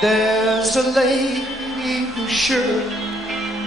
There's a lady who's sure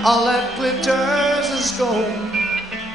all that glitters is gold,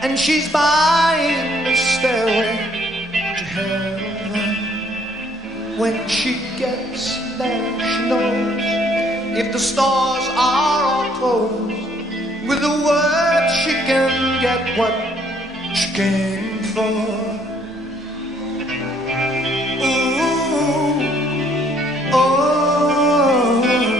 and she's buying the stairway to heaven. When she gets there, she knows if the stars are all closed, with a word she can get what she came for.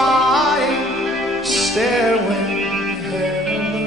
Buying stairway to.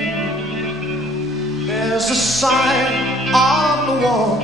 There's a sign on the wall,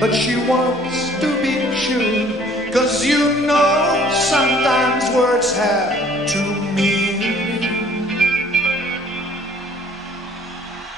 but she wants to be sure. Cause you know sometimes words have two meanings.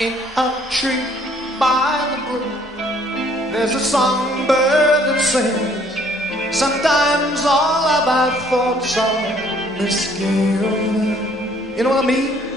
In a tree by the brook, there's a songbird that sings. Sometimes all of our thoughts are misgiven. You know what I mean?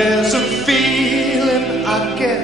There's a feeling I get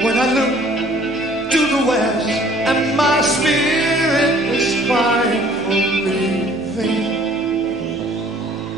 when I look to the west and my spirit is crying for living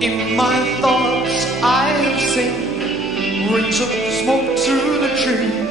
in my thoughts, I have seen rings of smoke through the trees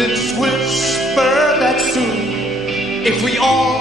It's whispered that soon, if we all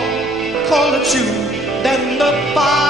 call it tune, then the Bible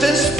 It's